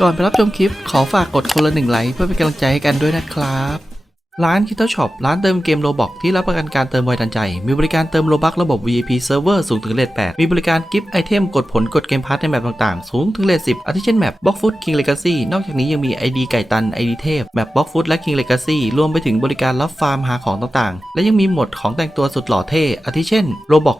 ก่อนไปรับชมคลิปขอฝากกดคนละหนึ่งไลค์เพื่อเป็นกำลังใจให้กันด้วยนะครับ ร้าน k i t t l e Shop ร้านเติมเกมโลบอกที่รับประกันการเติมไวทันใจ มีบริการเติมโลบักระบบ VIP Server สูงถึงเลท8มีบริการกิฟต์ไอเทมกดผลกดเกมพาร์ทในแมปต่างๆ สูงถึงเลท10 อาทิเช่นแมป Block Food King Legacy นอกจากนี้ยังมี ID ไก่ตัน ID เทพ แมป Block Food และ King Legacy รวมไปถึงบริการรับฟาร์มหาของต่างๆ และยังมีหมดของแต่งตัวสุดหล่อเท่ อาทิเช่นโลบอก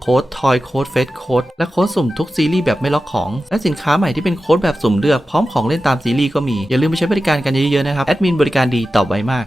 โค้ดทอยโค้ดเฟสโค้ดและโค้ดสุ่มทุกซีรีส์แบบไม่ล็อกของ และสินค้าใหม่ที่เป็นโค้ดแบบสุ่มเลือกพร้อมของเล่นตามซีรีส์ก็มีอย่าลืมไปใช้บริการกันเยอะๆนะครับแอดมินบริการดีตอบไวมาก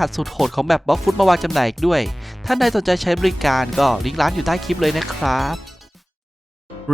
หัสสุดโหดของแบบบล็อกฟุตมาวางจำหน่ายอีกด้วย ท่านใดสนใจใช้บริการก็ลิงก์ร้านอยู่ใต้คลิปเลยนะครับ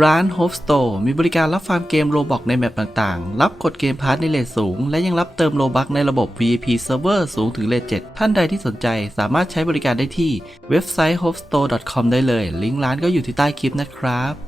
ร้าน Hope Store มีบริการรับฟาร์มเกมโลบอกในแมปต่างๆ รับกดเกมพาร์ทในเลทสูง และยังรับเติมโลบักในระบบ VIP Server สูงถึงเลท7ท่านใดที่สนใจสามารถใช้บริการได้ที่เว็บไซต์ hopestore.com ได้เลย ลิงก์ร้านก็อยู่ที่ใต้คลิปนะครับ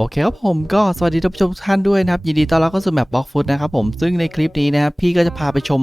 โอเคครับผมก็สวัสดีท่านผู้ชมทุกท่านด้วยนะครับ ยินดีต้อนรับเข้าสู่แมปบล็อกฟุตนะครับผมซึ่งในคลิปนี้นะครับพี่ก็จะพาไปชม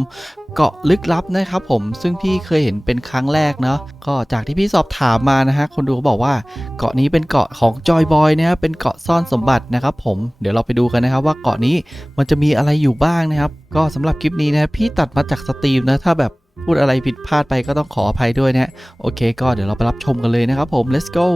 เกาะลึกลับนะครับผมซึ่งพี่เคยเห็นเป็นครั้งแรกเนาะก็จากที่พี่สอบถามมานะฮะคนดูเขาบอกว่าเกาะนี้เป็นเกาะของจอยบอยนะครับเป็นเกาะซ่อนสมบัตินะครับผมเดี๋ยวเราไปดูกันนะครับว่าเกาะนี้มันจะมีอะไรอยู่บ้างนะครับ ก็สำหรับคลิปนี้นะพี่ตัดมาจากสตรีมนะถ้าแบบพูดอะไรผิดพลาดไปก็ต้องขออภัยด้วยนะฮะโอเค ก็เดี๋ยวเราไปรับชมกันเลยนะครับผม let's go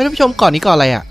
ท่านผู้ชมก่อนนี้ก่อนอะไรอะ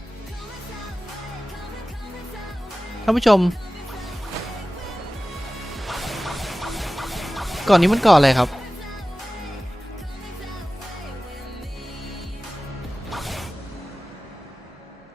ท่านผู้ชม ก่อนนี้มันก่อนอะไรครับ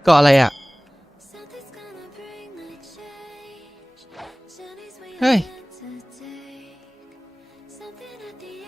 เกาะอะไรอะเฮ้ย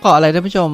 เกาะอะไรท่านผู้ชม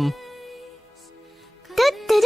ตึ๊ดตึ๊ด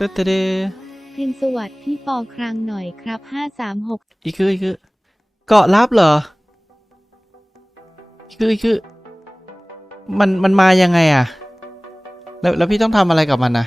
ตึ๊ดตึ๊ด เพนสวัสดิ์พี่ปอครั้งหน่อยครับ536อีกคืออีกคือเกาะลับเหรออีกคืออีกคือ มันมันมายังไงอะแล้วแล้วพี่ต้องทำอะไรกับมันนะ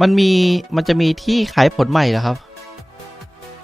มันมีมันจะมีที่ขายผลใหม่เหรอครับ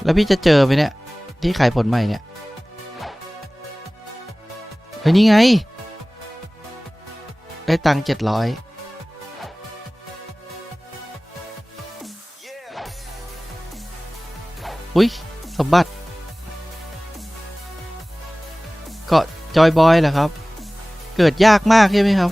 แล้วพี่จะเจอไหมเนี่ย ที่ขายผลใหม่เนี่ยเฮ้ยนี่ไง ได้ตังค์เจ็ดร้อย อุ้ยสมบัติเกาะจอยบอยเหรอครับ เกิดยากมากใช่ไหมครับ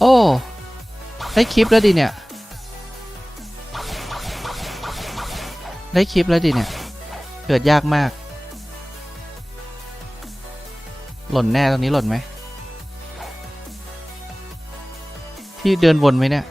โอ้ได้คลิปแล้วดิเนี่ย ได้คลิปแล้วดิเนี่ย เกิดยากมาก หล่นแน่ตรงนี้หล่นไหมพี่เดินวนไหมเนี่ย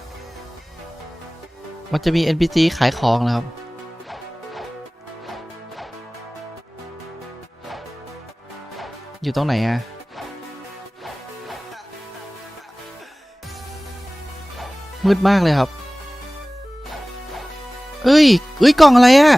มันจะมี NPC ขายของนะครับ อยู่ตรงไหนอะมืดมากเลยครับ เอ้ยเอ้ย กล่องอะไรอะ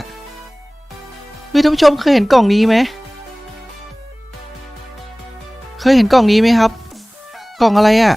เฮ้ยท่านผู้ชมเคยเห็นกล่องนี้ไหม เคยเห็นกล่องนี้ไหมครับ กล่องอะไรอะ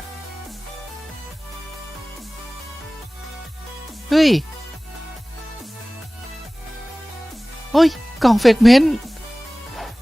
เฮ้ยโอ้ย กล่องเฟกเมนต์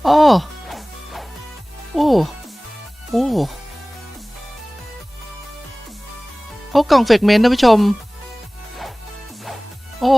อ๋อ โอ้ โอ้โอ้กล่องเฟกเมนต์ท่านผู้ชม โอ้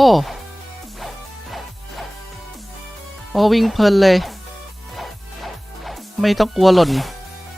โอ้วิ่งเพลินเลย ไม่ต้องกลัวหล่น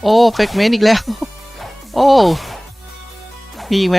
โอ้เฟกเมนต์อีกแล้ว โอ้ มีอีกไหม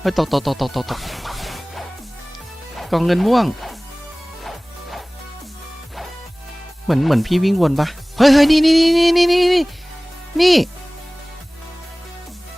ไปตกตกตกตกตกตกกล่องเงินม่วง เหมือนเหมือนพี่วิ่งวนปะ เฮ้ยเฮ้ยนี่นี่นี่นี่นี่นี่นี่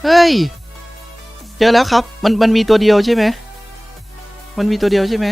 เฮ้ย เจอแล้วครับ มันมันมีตัวเดียวใช่ไหม มันมีตัวเดียวใช่ไหม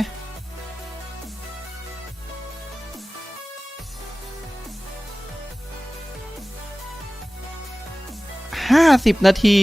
ห้าสิบนาที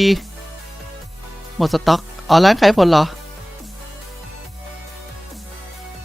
หมดสต็อก อ๋อ ร้านขายผลเหรอ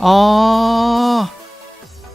อ๋อ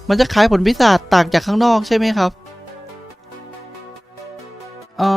มันจะขายผลพิศาจต่างจากข้างนอกใช่ไหมครับ อ๋อ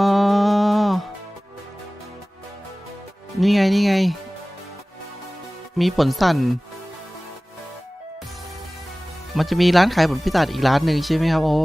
นี่ไง นี่ไง มีผลสั่น มันจะมีร้านขายผลพิศาจอีกร้านหนึ่งใช่ไหมครับ โอ้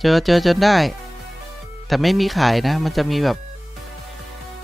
เจอเจอจนได้ แต่ไม่มีขายนะ มันจะมีแบบ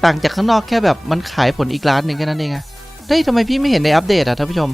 ต่างจากข้างนอกแค่แบบมันขายผลอีกร้านหนึ่งแค่นั้นเองอะเฮ้ยทำไมพี่ไม่เห็นในอัปเดตอะท่านผู้ชม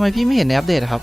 ไมพี่ไม่เห็นในอัปเดตครับ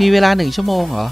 มีเวลาหนึ่งชั่วโมงเหรอ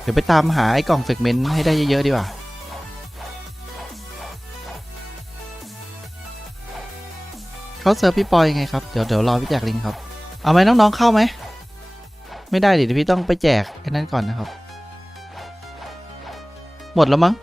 เดี๋ยวไปตามหาไอ้กล่องเฟกเมนต์ให้ได้เยอะๆดีกว่าเขาเซิร์ฟพี่ปอยยังไงครับ เดี๋ยวเดี๋ยวรอพี่แจกลิงครับ เอาไหมน้องๆเข้าไหม ไม่ได้ดิเดี๋ยวพี่ต้องไปแจกไอ้นั่นก่อนนะครับ หมดแล้วมั้ง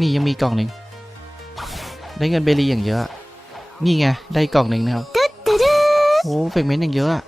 นี่ยังมีกล่องหนึ่ง ได้เงินเบรีอย่างเยอะ นี่ไง ได้กล่องหนึ่งนะครับโอ้เฟกเมนต์อย่างเยอะอะ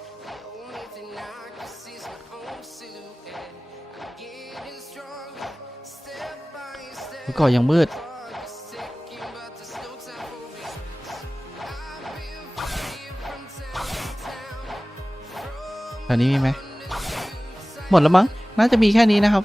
อุ๊ยก่อยังมืดแถวนี้มีไหม หมดแล้วมั้ง น่าจะมีแค่นี้นะครับ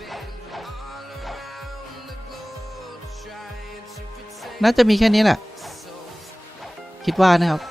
น่าจะมีแค่นี้แหละ คิดว่านะครับ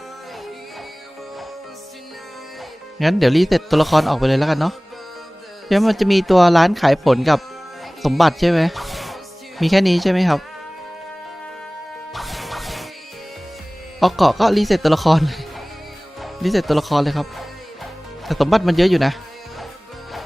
งั้นเดี๋ยวรีเซ็ตตัวละครออกไปเลยแล้วกันเนาะเดี๋ยวมันจะมีตัวร้านขายผลกับสมบัติใช่ไหม มีแค่นี้ใช่ไหมครับออกเกาะก็รีเซ็ตตัวละครเลยรีเซ็ตตัวละครเลยครับ แต่สมบัติมันเยอะอยู่นะ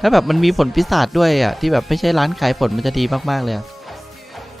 ถ้าแบบมันมีผลพิศาจด้วยอะที่แบบไม่ใช่ร้านขายผลมันจะดีมากๆเลย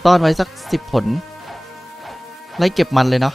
ต้อนไว้สักสิบผล ไล่เก็บมันเลยเนาะ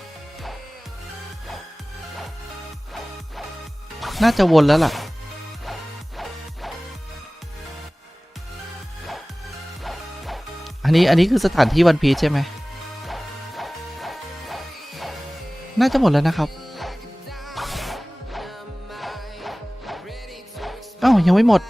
น่าจะวนแล้วล่ะ อันนี้อันนี้คือสถานที่วันพีชใช่ไหม น่าจะหมดแล้วนะครับ เอ้ายังไม่หมด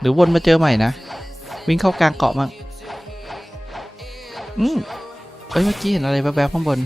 หรือวนมาเจอใหม่นะ วิ่งเข้ากลางเกาะมั่งอืม เอ้ยเมื่อกี้เห็นอะไรแวบๆข้างบน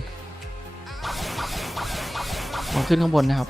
มันขึ้นข้างบนนะครับ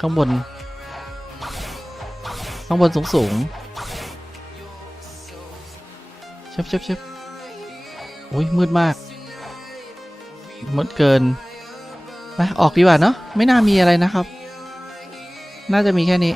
ข้างบน ข้างบนสูงสูงๆเชฟเชฟเชฟโอ้ยมืดมาก มืดเกินไปออกดีกว่าเนาะไม่น่ามีอะไรนะครับ น่าจะมีแค่นี้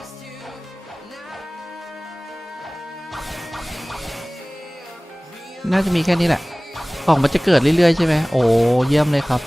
น่าจะมีแค่นี้แหละกล่องมันจะเกิดเรื่อยๆ ใช่ไหมโอ้เยี่ยมเลยครับ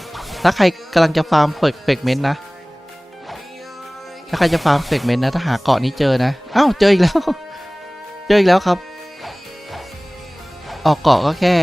ถ้าใครกำลังจะฟาร์มเฟกเฟกเมนต์นะ ถ้าใครจะฟาร์มเฟกเมนต์นะ ถ้าหาเกาะนี้เจอนะอ้าวเจออีกแล้ว เจออีกแล้วครับ ออกเกาะก็แค่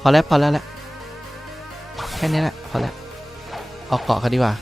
พอแล้วพอแล้วแหละแค่นี้แหละพอแล้วออกเกาะกันดีกว่า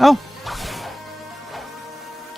เอ้า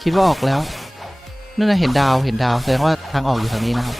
คิดว่าออกแล้ว นั่นนะเห็นดาวเห็นดาวแสดงว่าทางออกอยู่ทางนี้นะครับ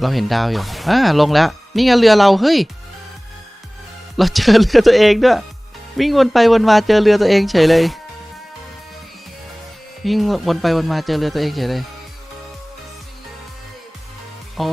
เราเห็นดาวอยู่อ่าลงแล้ว นี่ไงเรือเราเฮ้ย เราเจอเรือตัวเองด้วยวิ่งวนไปวนมาเจอเรือตัวเองเฉยเลย วิ่งวนไปวนมาเจอเรือตัวเองเฉยเลยอ๋อ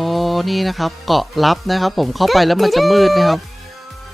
นี่นะครับ เกาะลับนะครับ ผมเข้าไปแล้วมันจะมืดนะครับ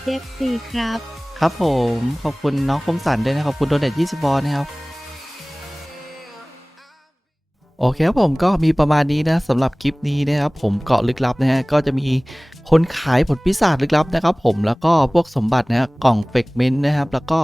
เอฟซีครับ ครับผมขอบคุณน้องคมสันด้วยนะครับขอบคุณโดเนท20บอลนะครับ โอเคครับผมก็มีประมาณนี้นะสำหรับคลิปนี้นะครับผมเกาะลึกลับนะฮะก็จะมีคนขายผลพิศาจลึกลับนะครับผมแล้วก็พวกสมบัตินะฮะกล่องเฟกเมนต์นะครับแล้วก็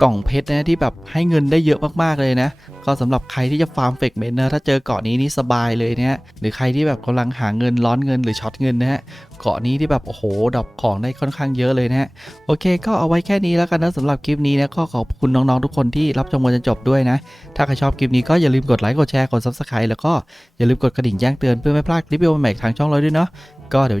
กล่องเพชรนะที่แบบให้เงินได้เยอะมากๆเลยนะ ก็สำหรับใครที่จะฟาร์มเฟกเมนต์นะถ้าเจอเกาะนี้นี่สบายเลยนะฮะหรือใครที่แบบกำลังหาเงินร้อนเงินหรือช็อตเงินนะฮะเกาะนี้ที่แบบโอ้โหดรอปของได้ค่อนข้างเยอะเลยนะฮะโอเค ก็เอาไว้แค่นี้แล้วกันนะสำหรับคลิปนี้นะก็ขอบคุณน้องๆทุกคนที่รับชมจนจบด้วยนะ ถ้าใครชอบคลิปนี้ก็อย่าลืมกดไลค์กดแชร์กด subscribe แล้วก็อย่าลืมกดกระดิ่งแจ้งเตือนเพื่อไม่พลาดคลิปวิดีโอใหม่ทางช่องเราด้วยเนาะก็เดี๋ยว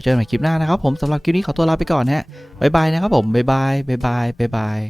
เจอกันใหม่คลิปหน้านะครับผมสำหรับคลิปนี้ขอตัวลาไปก่อนนะฮะบ๊ายบายนะครับผมบ๊ายบายบ๊ายบายบ๊ายบาย